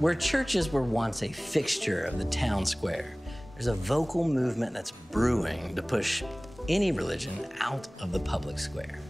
Where churches were once a fixture of the town square, there's a vocal movement that's brewing to push any religion out of the public square,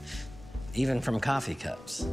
even from coffee cups.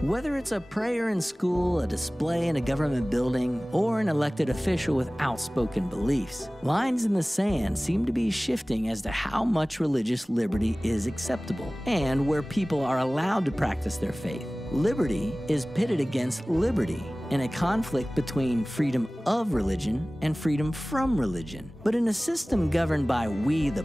Whether it's a prayer in school, a display in a government building, or an elected official with outspoken beliefs, lines in the sand seem to be shifting as to how much religious liberty is acceptable and where people are allowed to practice their faith. Liberty is pitted against liberty in a conflict between freedom of religion and freedom from religion. But in a system governed by we the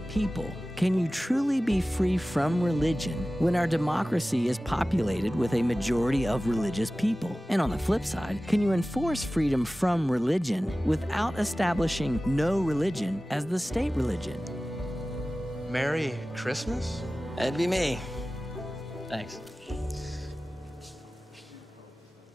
people, can you truly be free from religion when our democracy is populated with a majority of religious people? And on the flip side, can you enforce freedom from religion without establishing no religion as the state religion? Merry Christmas? That'd be me. Thanks.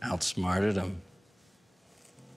Outsmarted them.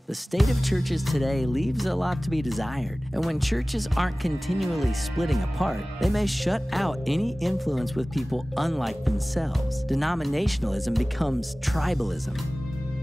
The state of churches today leaves a lot to be desired, and when churches aren't continually splitting apart, they may shut out any influence with people unlike themselves. Denominationalism becomes tribalism.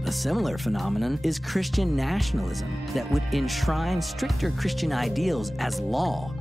A similar phenomenon is Christian nationalism that would enshrine stricter Christian ideals as law.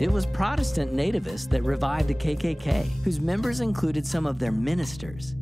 It was Protestant nativists that revived the KKK, whose members included some of their ministers.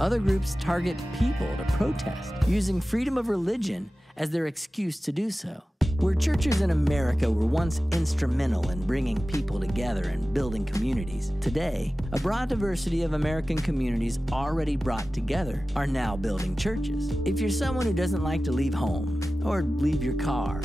Other groups target people to protest, using freedom of religion as their excuse to do so. Where churches in America were once instrumental in bringing people together and building communities, today, a broad diversity of American communities already brought together are now building churches. If you're someone who doesn't like to leave home or leave your car,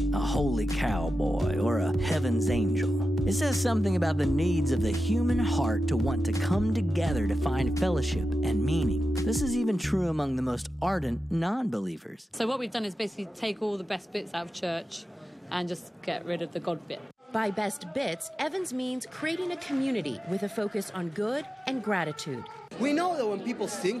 a holy cowboy or a heaven's angel, it says something about the needs of the human heart to want to come together to find fellowship and meaning. This is even true among the most ardent non believers. So, what we've done is basically take all the best bits out of church and just get rid of the God bit. By best bits, Evans means creating a community with a focus on good and gratitude. We know that when people sing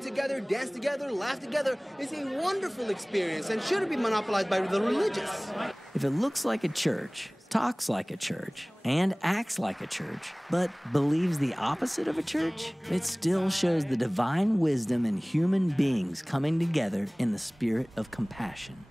together, dance together, laugh together, it's a wonderful experience and shouldn't be monopolized by the religious. If it looks like a church, talks like a church, and acts like a church, but believes the opposite of a church, it still shows the divine wisdom in human beings coming together in the spirit of compassion.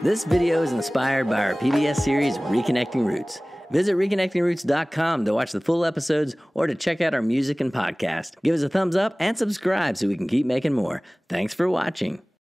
This video is inspired by our PBS series Reconnecting Roots. Visit reconnectingroots.com to watch the full episodes or to check out our music and podcast. Give us a thumbs up and subscribe so we can keep making more. Thanks for watching.